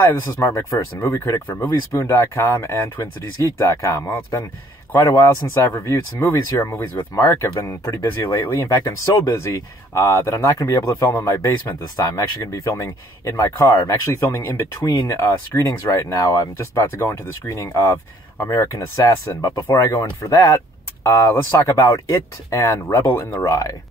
Hi, this is Mark McPherson, movie critic for Moviespoon.com and TwinCitiesGeek.com. Well, it's been quite a while since I've reviewed some movies here on Movies with Mark. I've been pretty busy lately. In fact, I'm so busy uh, that I'm not going to be able to film in my basement this time. I'm actually going to be filming in my car. I'm actually filming in between uh, screenings right now. I'm just about to go into the screening of American Assassin. But before I go in for that, uh, let's talk about It and Rebel in the Rye.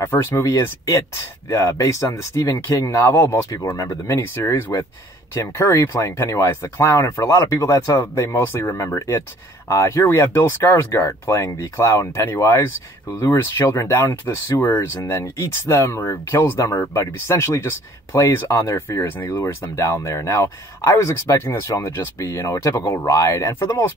Our first movie is It, uh, based on the Stephen King novel. Most people remember the miniseries with Tim Curry playing Pennywise the Clown, and for a lot of people, that's how they mostly remember it. Uh, here we have Bill Skarsgård playing the clown Pennywise, who lures children down into the sewers and then eats them or kills them, or but essentially just plays on their fears and he lures them down there. Now, I was expecting this film to just be, you know, a typical ride, and for the most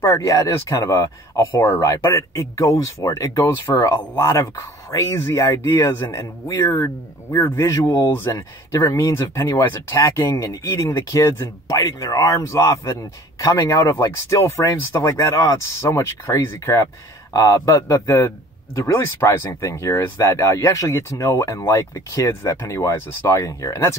part, yeah, it is kind of a, a horror ride, but it, it goes for it. It goes for a lot of crazy ideas and, and weird weird visuals and different means of Pennywise attacking and eating the kids and biting their arms off and coming out of like still frames and stuff like that. Oh, it's so much crazy crap. Uh, but but the the really surprising thing here is that uh, you actually get to know and like the kids that Pennywise is stalking here, and that's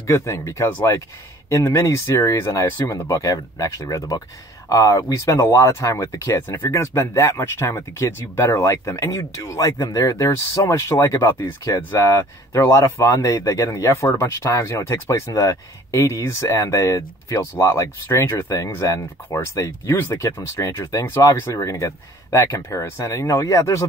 a good thing because like in the mini series, and I assume in the book, I haven't actually read the book uh, we spend a lot of time with the kids. And if you're going to spend that much time with the kids, you better like them. And you do like them. There, there's so much to like about these kids. Uh, they're a lot of fun. They, they get in the F word a bunch of times. You know, it takes place in the 80s and they, it feels a lot like Stranger Things. And of course, they use the kid from Stranger Things. So obviously, we're going to get that comparison. And, you know, yeah, there's a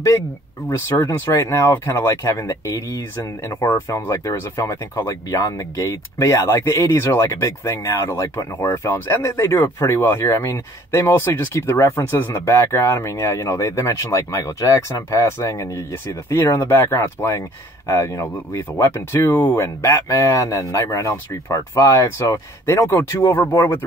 big resurgence right now of kind of like having the 80s in, in horror films. Like there was a film I think called like Beyond the Gate. But yeah, like the 80s are like a big thing now to like put in horror films. And they, they do it pretty well here. I mean, they mostly just keep the references in the background. I mean, yeah, you know, they, they mention like Michael Jackson in passing and you, you see the theater in the background. It's playing uh, you know, Lethal Weapon 2 and Batman and Nightmare on Elm Street Part 5. So they don't go too overboard with the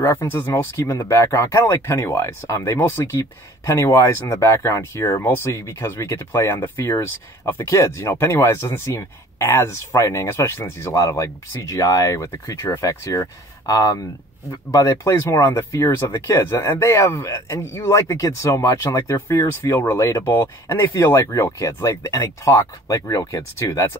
references. They mostly keep them in the background, kind of like Pennywise. Um, they mostly keep Pennywise in the background here, mostly because we get to play on the fears of the kids. You know, Pennywise doesn't seem as frightening, especially since he's a lot of like CGI with the creature effects here. Um, but it plays more on the fears of the kids. And, they have and you like the kids so much and like their fears feel relatable and they feel like real kids. Like and they talk like real kids too. That's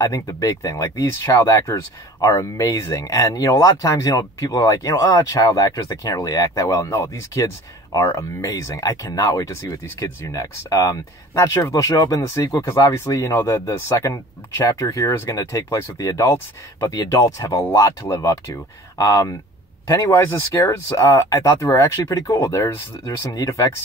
i think the big thing. Like these child actors are amazing. And you know a lot of times you know people are like you know oh child actors they can't really act that well. No these kids are amazing. I cannot wait to see what these kids do next. Um, not sure if they'll show up in the sequel because obviously, you know, the, the second chapter here is going to take place with the adults, but the adults have a lot to live up to. Um, Pennywise's scares, uh, I thought they were actually pretty cool. There's there's some neat effects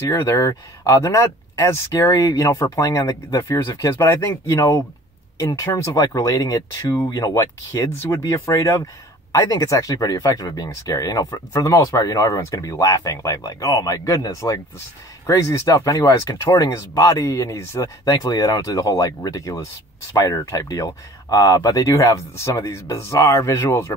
here. They're uh, they're not as scary, you know, for playing on the, the fears of kids, but I think you know, in terms of like relating it to you know what kids would be afraid of, I think it's actually pretty effective at being scary. You know, for, for the most part, you know, everyone's going to be laughing, like, like, oh my goodness, like this crazy stuff. Pennywise contorting his body, and he's uh, thankfully they don't do the whole like ridiculous spider type deal. Uh, but they do have some of these bizarre visuals where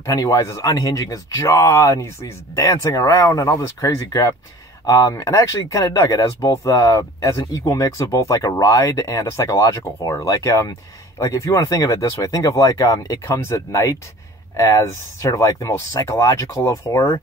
Pennywise is unhinging his jaw, and he's he's dancing around and all this crazy crap. Um, and I actually kind of dug it as both uh, as an equal mix of both like a ride and a psychological horror. Like um, like if you want to think of it this way, think of like um, it comes at night as sort of like the most psychological of horror.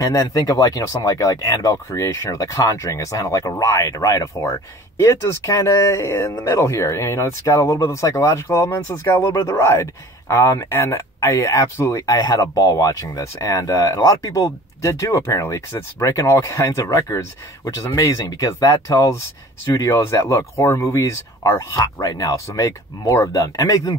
And then think of like, you know, something like like Annabelle Creation or The Conjuring as kind of like a ride, a ride of horror. It is kind of in the middle here. You know, it's got a little bit of psychological elements, it's got a little bit of the ride. Um, and I absolutely, I had a ball watching this. And, uh, and a lot of people did too, apparently, because it's breaking all kinds of records, which is amazing because that tells studios that, look, horror movies are hot right now, so make more of them and make them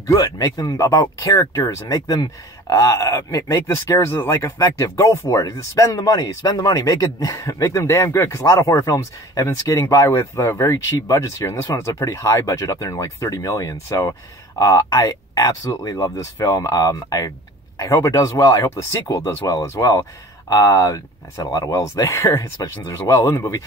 good. Make them about characters and make them, uh, make the scares like effective. Go for it. Spend the money. Spend the money. Make it, make them damn good because a lot of horror films have been skating by with uh, very cheap budgets here, and this one is a pretty high budget, up there in like 30 million. So, uh, I absolutely love this film. Um, I, I hope it does well. I hope the sequel does well as well. Uh, I said a lot of wells there, especially since there's a well in the movie.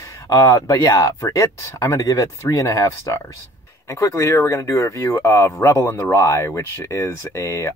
Uh, but yeah, for it, I'm going to give it three and a half stars. And quickly here, we're going to do a review of Rebel in the Rye, which is a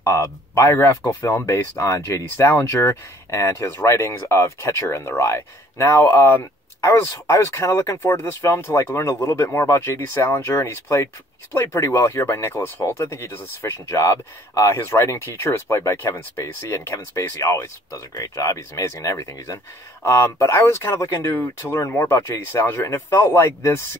biographical film based on J.D. Salinger and his writings of Catcher in the Rye. Now, um, I was I was kind of looking forward to this film to like learn a little bit more about J.D. Salinger, and he's played he's played pretty well here by Nicholas Hoult. I think he does a sufficient job. Uh, his writing teacher is played by Kevin Spacey, and Kevin Spacey always does a great job. He's amazing in everything he's in. Um, but I was kind of looking to to learn more about J.D. Salinger, and it felt like this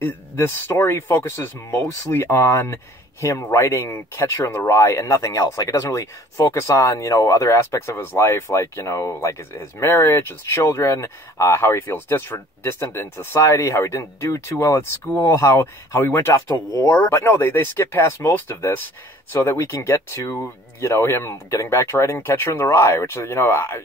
this story focuses mostly on him writing Catcher in the Rye and nothing else. Like it doesn't really focus on you know other aspects of his life, like you know like his, his marriage, his children, uh, how he feels distant in society, how he didn't do too well at school, how how he went off to war. But no, they they skip past most of this so that we can get to you know him getting back to writing Catcher in the Rye, which you know I,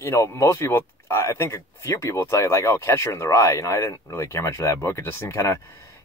you know most people. I think a few people tell you like, "Oh, Catcher in the Rye." You know, I didn't really care much for that book. It just seemed kind of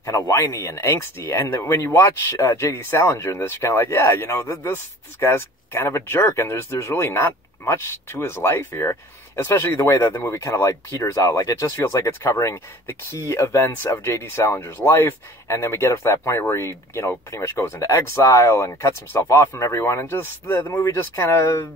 kind of whiny and angsty. And when you watch uh, J.D. Salinger in this, you're kind of like, yeah, you know, this this guy's kind of a jerk, and there's there's really not much to his life here. Especially the way that the movie kind of like peters out. Like it just feels like it's covering the key events of J.D. Salinger's life, and then we get up to that point where he, you know, pretty much goes into exile and cuts himself off from everyone, and just the, the movie just kind of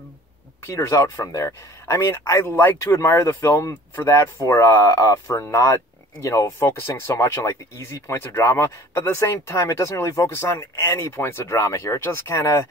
peters out from there. I mean, I like to admire the film for that, for uh, uh, for not you know, focusing so much on like the easy points of drama, but at the same time, it doesn't really focus on any points of drama here. It just kind of,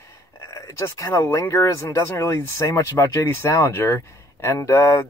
it just kind of lingers and doesn't really say much about J.D. Salinger, and uh,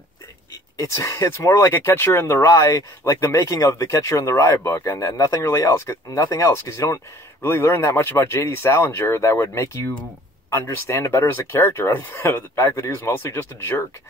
it's it's more like a Catcher in the Rye, like the making of the Catcher in the Rye book, and, and nothing really else, nothing else, because you don't really learn that much about J.D. Salinger that would make you understand him better as a character, the fact that he was mostly just a jerk.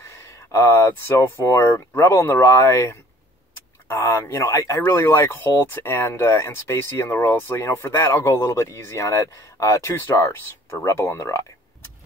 Uh, so for Rebel in the Rye, um, you know, I, I really like Hoult and uh, and Spacey in the role, so you know, for that I'll go a little bit easy on it. Uh, two stars for Rebel on the Rye.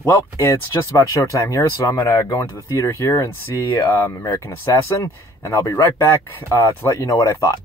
Well, it's just about showtime here, so I'm gonna go into the theater here and see um, American Assassin, and I'll be right back uh, to let you know what I thought.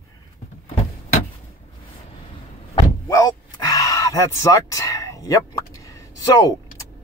Well, that sucked. Yep. So,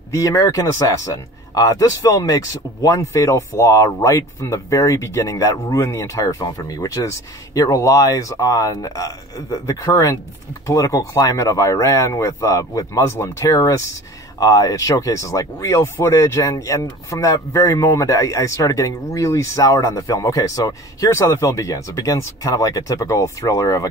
the American Assassin. Uh, this film makes one fatal flaw right from the very beginning that ruined the entire film for me, which is it relies on uh, the, the, current political climate of Iran with uh, with Muslim terrorists uh, it showcases like real footage, and and from that very moment, I, I, started getting really soured on the film. Okay, so here's how the film begins. It begins kind of like a typical thriller of a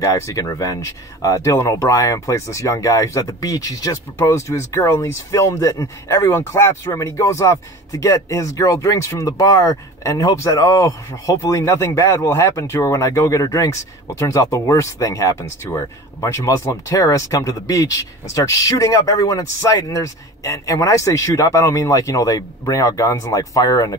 guy seeking revenge. Uh, Dylan O'Brien plays this young guy who's at the beach. He's just proposed to his girl, and he's filmed it, and everyone claps for him, and he goes off to get his girl drinks from the bar, and hopes that oh, hopefully nothing bad will happen to her when I go get her drinks. Well, turns out the worst thing happens to her. A bunch of Muslim terrorists come to the beach and start shooting up everyone in sight, and there's and, and when I say shoot up, I don't mean like, you know, they bring out guns and like fire and a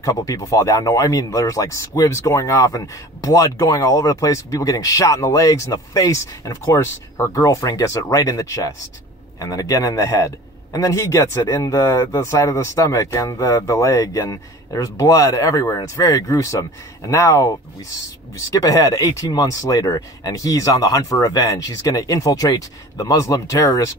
couple people fall down. No, I mean there's like squibs going off and blood going all over the place, people getting shot in the legs and the face, and of course her girlfriend gets it right in the chest. And then again in the head. And then he gets it in the, the side of the stomach and the, the leg, and there's blood everywhere, and it's very gruesome. And now we, we skip ahead 18 months later, and he's on the hunt for revenge. He's going to infiltrate the Muslim terrorist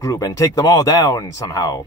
group and take them all down somehow.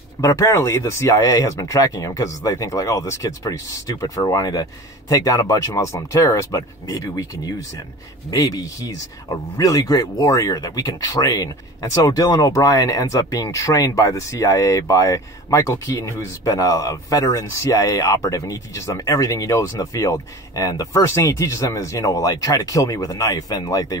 But apparently the CIA has been tracking him because they think like, oh, this kid's pretty stupid for wanting to take down a bunch of Muslim terrorists, but maybe we can use him. Maybe he's a really great warrior that we can train. And so Dylan O'Brien ends up being trained by the CIA by Michael Keaton, who's been a, a veteran CIA operative, and he teaches them everything he knows in the field. And the first thing he teaches them is, you know, like try to kill me with a knife, and like they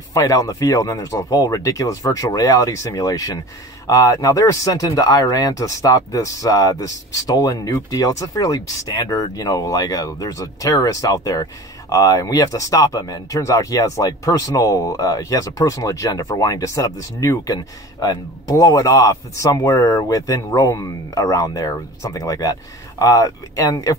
fight out in the field, and then there's a whole ridiculous virtual reality simulation. Uh, now they're sent into Iran to stop this uh, this stolen nuke deal. It's a fairly standard, you know, like a, there's a terrorist out there. Uh, and we have to stop him. And turns out he has like personal, uh, he has a personal agenda for wanting to set up this nuke and and blow it off somewhere within Rome around there, something like that. Uh, and of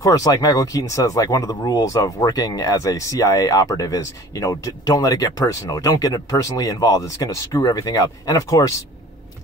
course, like Michael Keaton says, like one of the rules of working as a CIA operative is, you know, don't let it get personal. Don't get personally involved. It's going to screw everything up. And of course,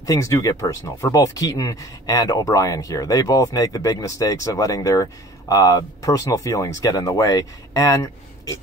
things do get personal for both Keaton and O'Brien here. They both make the big mistakes of letting their uh, personal feelings get in the way. And it,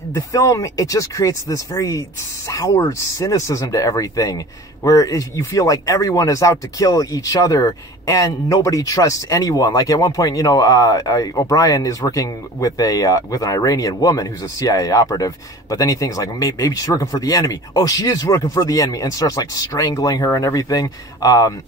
the film, it just creates this very sour cynicism to everything where you feel like everyone is out to kill each other and nobody trusts anyone. Like at one point, you know, uh, uh, O'Brien is working with a uh, with an Iranian woman who's a CIA operative, but then he thinks like maybe, maybe, she's working for the enemy. Oh, she is working for the enemy, and starts like strangling her and everything. Um,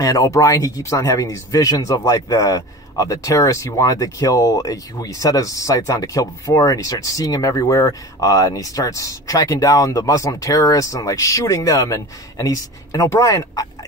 and O'Brien, he keeps on having these visions of like the of the terrorists he wanted to kill, who he set his sights on to kill before, and he starts seeing him everywhere, uh, and he starts tracking down the Muslim terrorists and like shooting them, and and he's and O'Brien,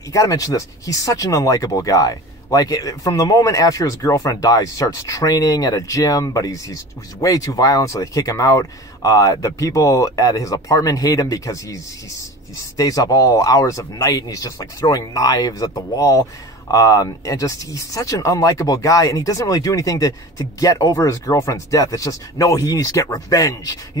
you got to mention this, he's such an unlikable guy. Like from the moment after his girlfriend dies, he starts training at a gym, but he's he's he's way too violent, so they kick him out. Uh, the people at his apartment hate him because he's he's he stays up all hours of night and he's just like throwing knives at the wall. Um, and just he's such an unlikable guy, and he doesn't really do anything to to get over his girlfriend's death. It's just no, he needs to get revenge. He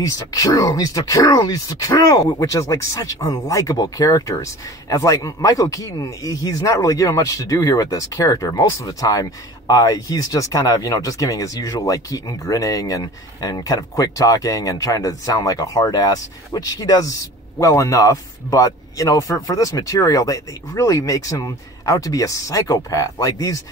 needs to kill. Needs to kill. Needs to kill. Which is like such unlikable characters. And it's like Michael Keaton, he's not really given much to do here with this character. Most of the time, uh, he's just kind of, you know, just giving his usual, like, Keaton grinning and, and kind of quick talking and trying to sound like a hard ass, which he does well enough, but, you know, for, for this material, they, they really makes him out to be a psychopath. Like, these,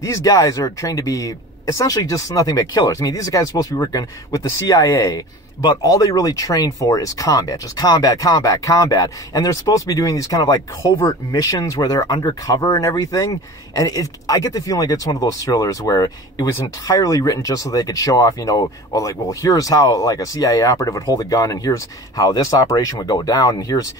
these guys are trained to be essentially just nothing but killers. I mean, these guys are supposed to be working with the CIA, but all they really train for is combat, just combat, combat, combat. And they're supposed to be doing these kind of like covert missions where they're undercover and everything. And it, I get the feeling like it's one of those thrillers where it was entirely written just so they could show off, you know, well, like, well, here's how like a CIA operative would hold a gun, and here's how this operation would go down, and here's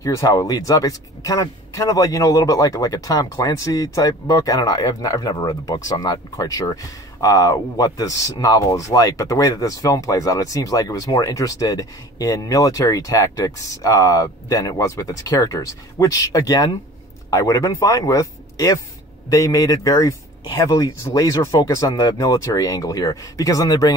here's how it leads up. It's kind of kind of like you know a little bit like like a Tom Clancy type book. I don't know. I've, I've never read the book, so I'm not quite sure uh, what this novel is like. But the way that this film plays out, it seems like it was more interested in military tactics uh, than it was with its characters. Which, again, I would have been fine with if they made it very heavily laser focus on the military angle here because then they bring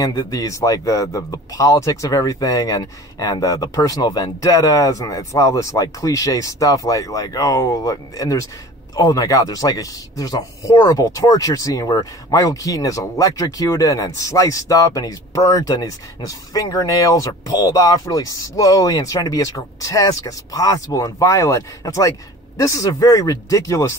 in these like the, the, the politics of everything and and the, the personal vendettas and it's all this like cliche stuff like like oh and there's oh my god, there's like a there's a horrible torture scene where Michael Keaton is electrocuted and sliced up and he's burnt and his and his fingernails are pulled off really slowly and it's trying to be as grotesque as possible and violent. And it's like this is a very ridiculous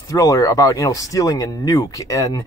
thriller about, you know, stealing a nuke and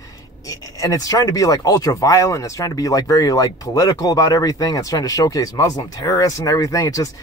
and it's trying to be like ultra violent. It's trying to be like very like political about everything. It's trying to showcase Muslim terrorists and everything. It just,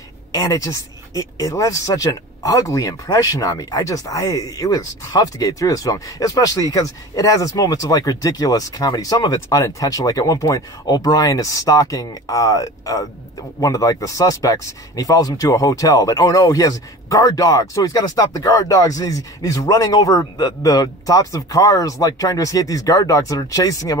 and it just, it, it left such an ugly impression on me. I just, I, it was tough to get through this film, especially because it has its moments of like ridiculous comedy. Some of it's unintentional. Like at one point, O'Brien is stalking uh, uh, one of the, like the suspects, and he follows him to a hotel. But oh no, he has guard dogs, so he's got to stop the guard dogs. And he's and he's running over the, the tops of cars, like trying to escape these guard dogs that are chasing him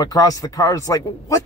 across the cars. Like what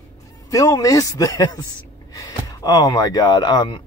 film is this? Oh my god. Um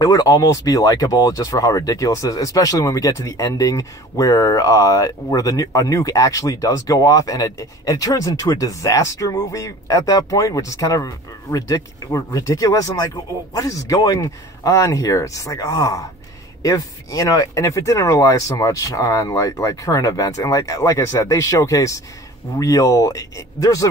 it would almost be likable just for how ridiculous it is, especially when we get to the ending where uh, where the nu a nuke actually does go off and it and it turns into a disaster movie at that point, which is kind of ridic ridiculous. I'm like, what is going on here? It's like, ah. Oh if you know and if it didn't rely so much on like like current events and like like i said they showcase real there's a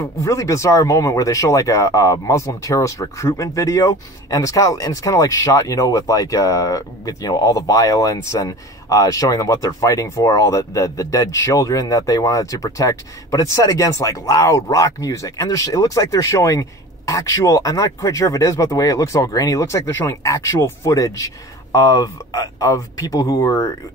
really bizarre moment where they show like a, a muslim terrorist recruitment video and it's kind of and it's kind of like shot you know with like uh with you know all the violence and uh showing them what they're fighting for all the, the the dead children that they wanted to protect. But it's set against like loud rock music. And there's it looks like they're showing actual i'm not quite sure if it is but the way it looks all grainy it looks like they're showing actual footage of uh, of people who were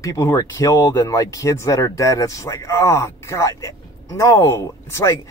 people who are killed and like kids that are dead. It's like oh god no, it's like,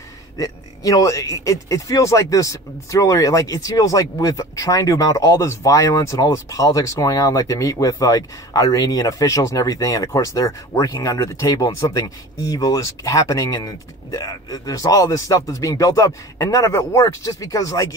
you know, it, it feels like this thriller, like, it feels like with trying to mount all this violence and all this politics going on, like they meet with, like, Iranian officials and everything, and of course they're working under the table and something evil is happening, and uh, there's all this stuff that's being built up, and none of it works just because, like,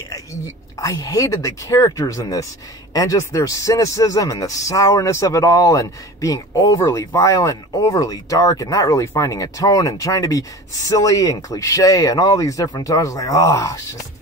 I hated the characters in this and just their cynicism and the sourness of it all and being overly violent and overly dark and not really finding a tone and trying to be silly and cliche and all these different tones. Like, oh, it's just,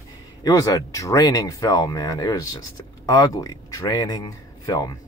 it was a draining film, man. It was just an ugly, draining film.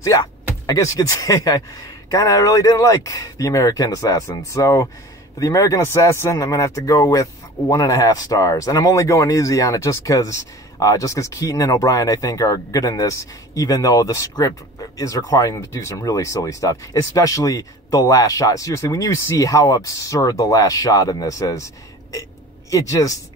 So yeah, I guess you could say I kind of really didn't like The American Assassin. So for The American Assassin, I'm going to have to go with one and a half stars. And I'm only going easy on it just because uh, just because Keaton and O'Brien, I think, are good in this, even though the script is requiring them to do some really silly stuff, especially the last shot. Seriously, when you see how absurd the last shot in this is, it, it just,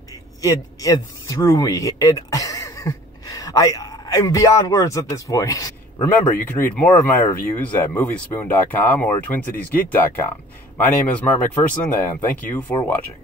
it, it threw me. It, I, I'm beyond words at this point. Remember, you can read more of my reviews at moviespoon.com or twincitiesgeek.com. My name is Mark McPherson, and thank you for watching.